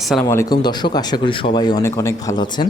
আসসালামু আলাইকুম। দর্শক, আশা করি সবাই অনেক অনেক ভালো আছেন।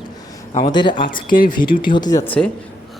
আমাদের আজকের ভিডিওটি হতে যাচ্ছে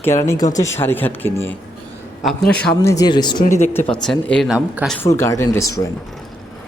কেরানীগঞ্জের শাড়িঘাটকে নিয়ে। আপনারা সামনে যে রেস্টুরেন্টটি দেখতে পাচ্ছেন, এর নাম কাশফুল গার্ডেন রেস্টুরেন্ট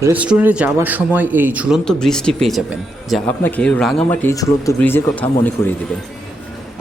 রেস্টুরেন্টে যাওয়ার সময় এই ঝুলন্ত ব্রিজটি পেয়ে যাবেন, যা আপনাকে রাঙামাটি ঝুলন্ত ব্রিজের কথা মনে করিয়ে দেবে।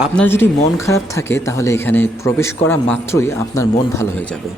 আপনার যদি মন খারাপ থাকে, তাহলে এখানে প্রবেশ করা মাত্রই আপনার মন ভালো হয়ে যাবে।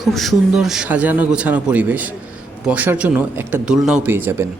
খুব সুন্দর সাজানো গোছানো পরিবেশ, বসার জন্য একটা দোলনাও পেয়ে যাবেন।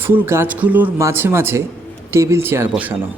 ফুল গাছগুলোর মাঝে মাঝে টেবিল চেয়ার বসানো।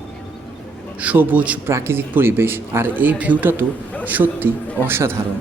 সবুজ প্রাকৃতিক পরিবেশ আর এই ভিউটা তো সত্যি অসাধারণ।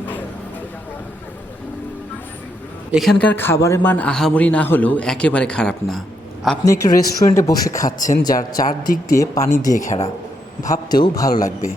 এখানকার খাবারের মান আহামরি না হলেও একেবারে খারাপ না। আপনি একটি রেস্টুরেন্টে বসে খাচ্ছেন, যার চারদিক দিয়ে পানি দিয়ে ঘেরা। ভাবতেও ভালো লাগবে।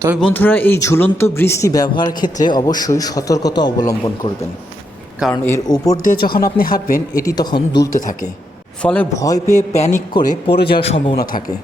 তবে বন্ধুরা, এই ঝুলন্ত বৃষ্টি ব্যবহারের ক্ষেত্রে অবশ্যই সতর্কতা অবলম্বন করবেন। কারণ এর উপর দিয়ে যখন আপনি হাঁটবেন, এটি তখন দুলতে থাকে। ফলে ভয় পেয়ে প্যানিক করে পড়ে যাওয়ার সম্ভাবনা থাকে।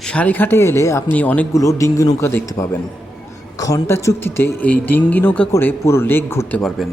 সারিঘাটে এলে আপনি অনেকগুলো ডিঙ্গি নৌকা দেখতে পাবেন। ঘণ্টা চুক্তিতে এই ডিঙ্গি নৌকা করে পুরো লেক ঘুরতে পারবেন।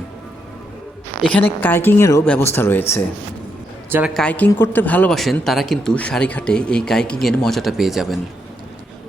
এখানে কাইকিংয়েরও ব্যবস্থা রয়েছে। যারা কাইকিং করতে ভালোবাসেন, তারা কিন্তু সারিঘাটে এই কাইকিংয়ের মজাটা পেয়ে যাবেন।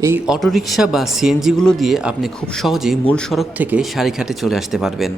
এই অটোরিকশা বা সিএনজিগুলো দিয়ে আপনি খুব সহজেই মূল সড়ক থেকে সারিঘাটে চলে আসতে পারবেন।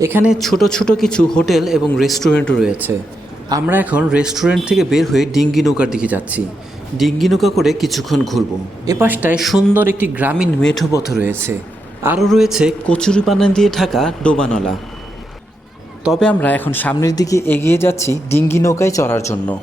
এখানে ছোট ছোট কিছু হোটেল এবং রেস্টুরেন্টও রয়েছে। আমরা এখন রেস্টুরেন্ট থেকে বের হয়ে ডিঙ্গি নৌকার দিকে যাচ্ছি। ডিঙ্গি নৌকা করে কিছুক্ষণ ঘুরবো। এ পাশটায় সুন্দর একটি গ্রামীণ মেঠো পথ রয়েছে। আরও রয়েছে কচুরিপানা দিয়ে ঢাকা ডোবানলা। তবে আমরা এখন সামনের দিকে এগিয়ে যাচ্ছি ডিঙ্গি নৌকায় চড়ার জন্য।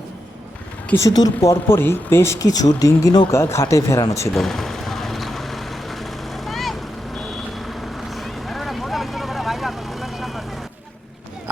কিছু দূর পরপরই বেশ কিছু ডিঙ্গি নৌকা ঘাটে ফেরানো ছিল।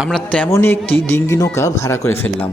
আমরা তেমনই একটি ডিঙ্গি নৌকা ভাড়া করে ফেললাম।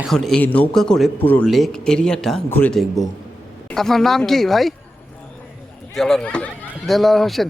এখন এই নৌকা করে পুরো লেক এরিয়াটা ঘুরে দেখব। আপনার নাম কি ভাই? দেলার হোসেন।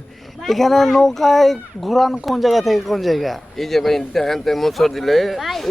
এখানে নৌকায় ঘোরান কোন জায়গা থেকে কোন জায়গা? এই যে ভাই হ্যান্তে মোচর দিলে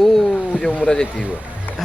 ও যে উমরা যেতে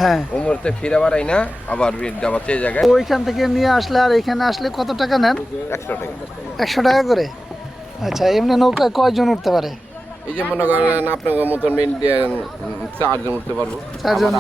হ্যাঁ। উমরতে ফিরে আবার আই না আবার সেই জায়গায়। ওইখান থেকে নিয়ে আসলে আর এখানে আসলে কত টাকা নেন? একশো টাকা। একশো টাকা করে? আচ্ছা এমনি নৌকায় কয়জন উঠতে পারে? এই যে মনে করেন আপনার মতন মেন চারজন উঠতে পারব।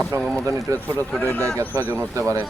আপনার মতন একটু ছোট ছোট জায়গায় ছয়জন উঠতে পারে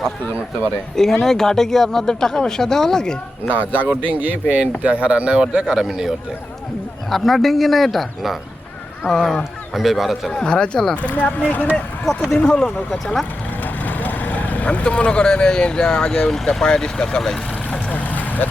পাঁচজন উঠতে পারে। এখানে ঘাটে কি আপনাদের টাকা পয়সা দেওয়া লাগে? না জাগর ডিঙ্গি ফেন্ট হারা নেই অর্ধেক আর আমি নেই অর্ধেক। আপনার ডিঙ্গি না এটা? না। আমি ভাড়া চালাই। ভাড়া চালান। আপনি এখানে কতদিন হলো নৌকা চালা আমি তো মনে করেন এই যে আগে উনটা পায়ে রিক্সা চালাই। আচ্ছা।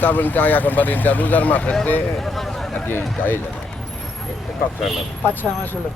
তারপর এখন বাড়ি রোজার মাঠেতে আর কি যাই। যায় পাঁচ ছয় মাস। হলো।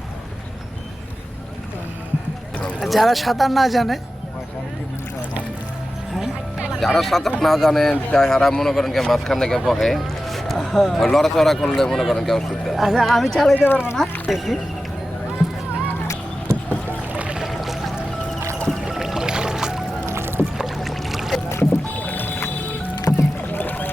যারা সাঁতার না জানে? যারা সাঁতার না হারা মনে করেন কে মাঝখানে কে বহে ওই লড়াচড়া করলে মনে করেন কে অসুবিধা আচ্ছা আমি চালাইতে পারব না? দেখি।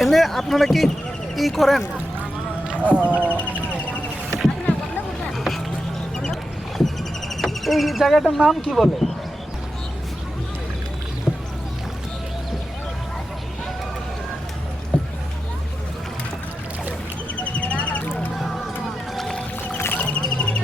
এমনি আপনারা কি ই করেন? এই জায়গাটার নাম কি বলে?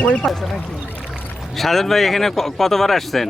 ওই পাশে নাকি? সাজাদ ভাই এখানে ক- কতবার আসছেন?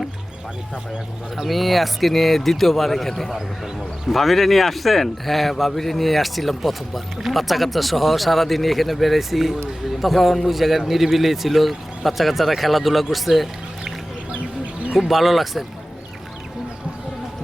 আমি আজকে নিয়ে দ্বিতীয়বার এখানে। ভাবিরে নিয়ে আসছেন? হ্যাঁ ভাবিরে নিয়ে আসছিলাম প্রথমবার। বাচ্চা কাচ্চা সহ সারাদিন এখানে বেড়াইছি। তখন ওই জায়গায় নিরিবিলি ছিল। বাচ্চা কাচ্চারা খেলাধুলা করছে। খুব ভালো লাগছে।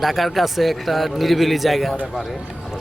ঢাকার কাছে একটা নিরিবিলি জায়গা।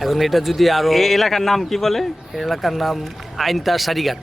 এখন এটা যদি আরও এলাকার নাম কি বলে? এলাকার নাম আইনতা সারিঘাট।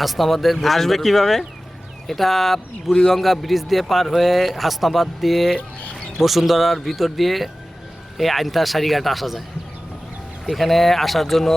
হাসনাবাদের আসবে কীভাবে? এটা বুড়িগঙ্গা ব্রিজ দিয়ে পার হয়ে হাসনাবাদ দিয়ে বসুন্ধরার ভিতর দিয়ে এই আইনতা সারিঘাট আসা যায়। এখানে আসার জন্য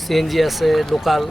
সিএনজি আছে লোকাল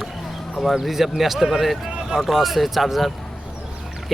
আবার রিজার্ভ নিয়ে আসতে পারে অটো আছে চার্জার।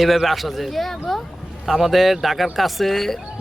এভাবে আসা যায়। তা আমাদের ঢাকার কাছে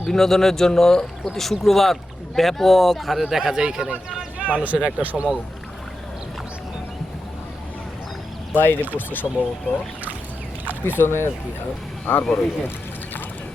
বিনোদনের জন্য প্রতি শুক্রবার ব্যাপক হারে দেখা যায় এখানে মানুষের একটা সমাগম। বাইরে পড়ছে সম্ভবত। পিছনে আর কি আর বড়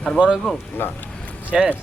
আর বড় হইব? না। শেষ?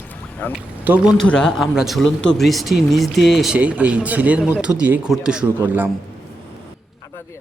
তো বন্ধুরা আমরা ঝুলন্ত বৃষ্টির নিচ দিয়ে এসে এই ঝিলের মধ্য দিয়ে ঘুরতে শুরু করলাম। আটা দিয়ে।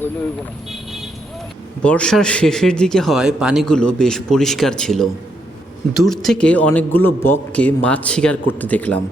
হইলে হইব না। বর্ষার শেষের দিকে হওয়ায় পানিগুলো বেশ পরিষ্কার ছিল। দূর থেকে অনেকগুলো বককে মাছ শিকার করতে দেখলাম।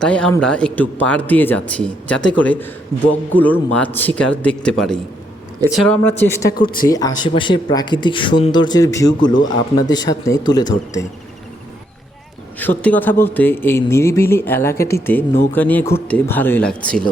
তাই আমরা একটু পার দিয়ে যাচ্ছি, যাতে করে বকগুলোর মাছ শিকার দেখতে পারি। এছাড়াও আমরা চেষ্টা করছি আশেপাশের প্রাকৃতিক সৌন্দর্যের ভিউগুলো আপনাদের সাথে তুলে ধরতে। সত্যি কথা বলতে, এই নিরিবিলি এলাকাটিতে নৌকা নিয়ে ঘুরতে ভালোই লাগছিল।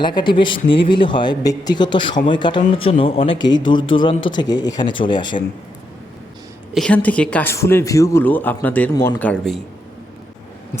এলাকাটি বেশ নিরিবিলি হয় ব্যক্তিগত সময় কাটানোর জন্য অনেকেই দূর দূরান্ত থেকে এখানে চলে আসেন। এখান থেকে কাশফুলের ভিউগুলো আপনাদের মন কাড়বেই।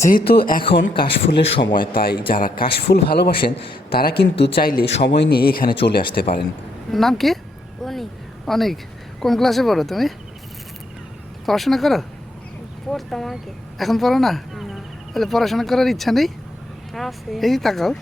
যেহেতু এখন কাশফুলের সময় তাই যারা কাশফুল ভালোবাসেন তারা কিন্তু চাইলে সময় নিয়ে এখানে চলে আসতে পারেন। নাম কি? অনেক। কোন ক্লাসে পড়ো তুমি? পড়াশোনা করো? এখন পড়ো না? তাহলে পড়াশোনা করার ইচ্ছা নেই? এই তাকাও।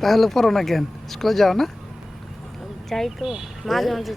তাহলে পড়ো না কেন? স্কুলে যাও না? যাই তো মাঝে মাঝে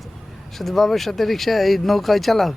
শুধু বাবার সাথে রিক্সা এই নৌকায় চালাও?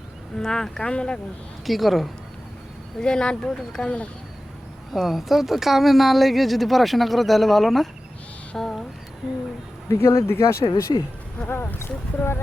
না কামে লাগো কি করো? ওই যে নাট বোর্ডের কামে লাগো ও তো তো কামে না লেগে যদি পড়াশোনা করো তাহলে ভালো না? হ্যাঁ। বিকেলের দিকে আসে বেশি? হ্যাঁ শুক্রবার।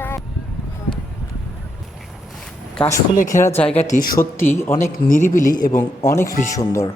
কাশফুলে ঘেরা জায়গাটি সত্যিই অনেক নিরিবিলি এবং অনেক বেশি সুন্দর।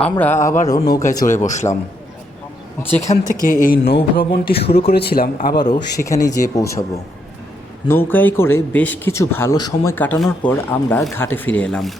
আমরা আবারও নৌকায় চড়ে বসলাম। যেখান থেকে এই নৌভ্রমণটি শুরু করেছিলাম, আবারও সেখানেই যেয়ে পৌঁছাবো। নৌকায় করে বেশ কিছু ভালো সময় কাটানোর পর আমরা ঘাটে ফিরে এলাম।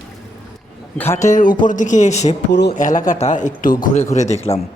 ঘাটের উপর দিকে এসে পুরো এলাকাটা একটু ঘুরে ঘুরে দেখলাম।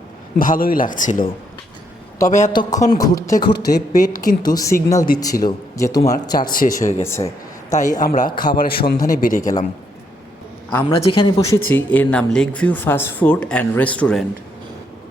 ভালোই লাগছিল। তবে এতক্ষণ ঘুরতে ঘুরতে পেট কিন্তু সিগন্যাল দিচ্ছিল যে তোমার চার্জ শেষ হয়ে গেছে। তাই আমরা খাবারের সন্ধানে বেরিয়ে গেলাম। আমরা যেখানে বসেছি, এর নাম lake view fast food and restaurant.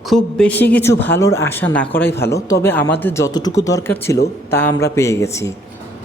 খুব বেশি কিছু ভালোর আশা না করাই ভালো, তবে আমাদের যতটুকু দরকার ছিল, তা আমরা পেয়ে গেছি।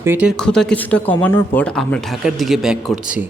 পেটের ক্ষুধা কিছুটা কমানোর পর আমরা ঢাকার দিকে ব্যাক করছি।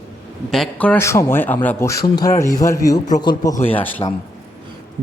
ব্যাক করার সময় আমরা বসুন্ধরা রিভার ভিউ প্রকল্প হয়ে আসলাম।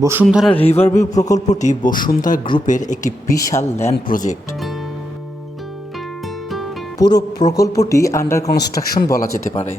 বসুন্ধরা রিভার ভিউ প্রকল্পটি বসুন্ধরা গ্রুপের একটি বিশাল ল্যান্ড প্রজেক্ট। পুরো প্রকল্পটি আন্ডার কনস্ট্রাকশন বলা যেতে পারে।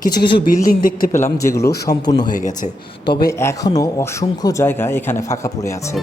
কিছু কিছু বিল্ডিং দেখতে পেলাম যেগুলো সম্পূর্ণ হয়ে গেছে, তবে এখনও অসংখ্য জায়গা এখানে ফাঁকা পড়ে আছে।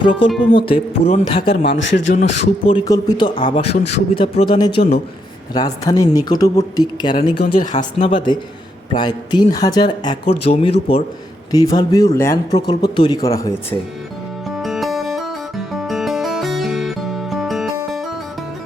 প্রকল্প মতে, পুরন ঢাকার মানুষের জন্য সুপরিকল্পিত আবাসন সুবিধা প্রদানের জন্য রাজধানীর নিকটবর্তী কেরানীগঞ্জের হাসনাবাদে প্রায় তিন হাজার একর জমির উপর রিভালভিউ ল্যান্ড প্রকল্প তৈরি করা হয়েছে।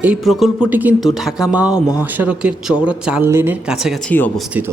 এই প্রকল্পটি কিন্তু ঢাকা মাওয়া মহাসড়কের চওড়া চার লেনের কাছাকাছি অবস্থিত।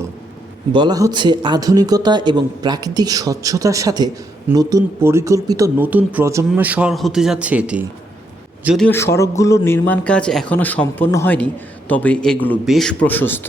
বলা হচ্ছে আধুনিকতা এবং প্রাকৃতিক স্বচ্ছতার সাথে নতুন পরিকল্পিত নতুন প্রজন্মের শহর হতে যাচ্ছে এটি। যদিও সড়কগুলোর নির্মাণ কাজ এখনও সম্পন্ন হয়নি, তবে এগুলো বেশ প্রশস্ত।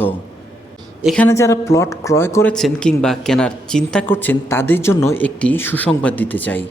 এখানে যারা প্লট ক্রয় করেছেন কিংবা কেনার চিন্তা করছেন, তাদের জন্য একটি সুসংবাদ দিতে চাই।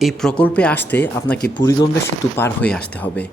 এই প্রকল্পে আসতে আপনাকে বুড়িগঙ্গা সেতু পার হয়ে আসতে হবে।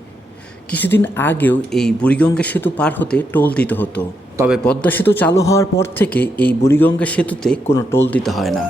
কিছুদিন আগেও এই বুড়িগঙ্গা সেতু পার হতে টোল দিতে হতো। তবে পদ্মা সেতু চালু হওয়ার পর থেকে এই বুড়িগঙ্গা সেতুতে কোনো টোল দিতে হয় না।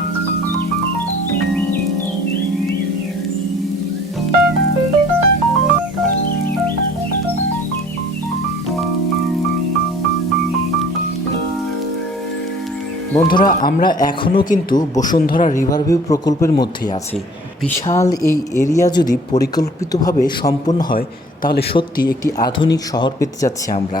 বন্ধুরা, আমরা এখনও কিন্তু বসুন্ধরা রিভারভিউ প্রকল্পের মধ্যেই আছি। বিশাল এই এরিয়া যদি পরিকল্পিতভাবে সম্পন্ন হয়, তাহলে সত্যি একটি আধুনিক শহর পেতে যাচ্ছি আমরা।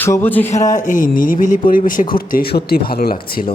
সবুজে ঘেরা এই নিরিবিলি পরিবেশে ঘুরতে সত্যি ভালো লাগছিল।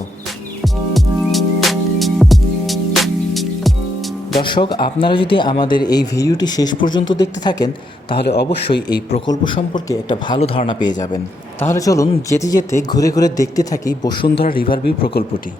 দর্শক, আপনারা যদি আমাদের এই ভিডিওটি শেষ পর্যন্ত দেখতে থাকেন, তাহলে অবশ্যই এই প্রকল্প সম্পর্কে একটা ভালো ধারণা পেয়ে যাবেন। তাহলে চলুন যেতে যেতে ঘুরে ঘুরে দেখতে থাকি বসুন্ধরা রিভার ভিউ প্রকল্পটি।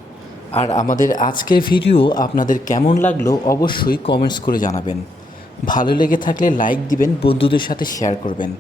আর আমাদের আজকের ভিডিও আপনাদের কেমন লাগল অবশ্যই কমেন্টস করে জানাবেন। ভালো লেগে থাকলে লাইক দিবেন, বন্ধুদের সাথে শেয়ার করবেন।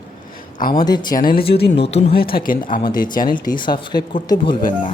আমাদের চ্যানেলে যদি নতুন হয়ে থাকেন, আমাদের চ্যানেলটি সাবস্ক্রাইব করতে ভুলবেন না।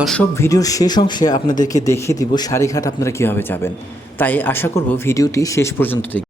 দর্শক, ভিডিওর শেষ অংশে আপনাদেরকে দেখিয়ে দিব শাড়িঘাট আপনারা কীভাবে যাবেন। তাই আশা করব ভিডিওটি শেষ পর্যন্ত দেখবেন।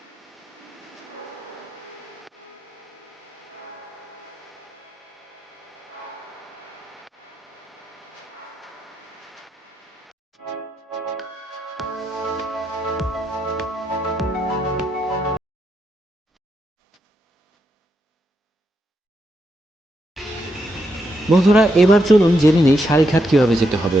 বন্ধুরা, এবার চলুন জেনে নিই সারিঘাট কীভাবে যেতে হবে।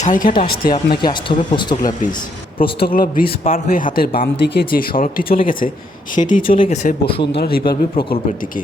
সারিঘাট আসতে আপনাকে আসতে হবে পোস্তকলা ব্রিজ। পোস্তকলা ব্রিজ পার হয়ে হাতের বাম দিকে যে সড়কটি চলে গেছে, সেটি চলে গেছে বসুন্ধরা রিভারভিউ প্রকল্পের দিকে।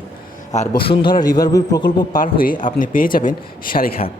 আর বসুন্ধরা রিভারভিউ প্রকল্প পার হয়ে আপনি পেয়ে যাবেন সারিঘাট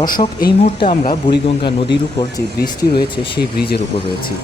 দর্শক, এই মুহূর্তে আমরা বুড়িগঙ্গা নদীর উপর যে ব্রিজটি রয়েছে, সেই ব্রিজের উপর রয়েছি।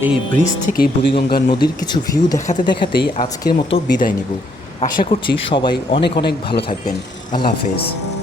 এই ব্রিজ থেকে বুড়িগঙ্গা নদীর কিছু ভিউ দেখাতে দেখাতেই আজকের মতো বিদায় নেব। আশা করছি সবাই অনেক অনেক ভালো থাকবেন। আল্লাহ হাফেজ।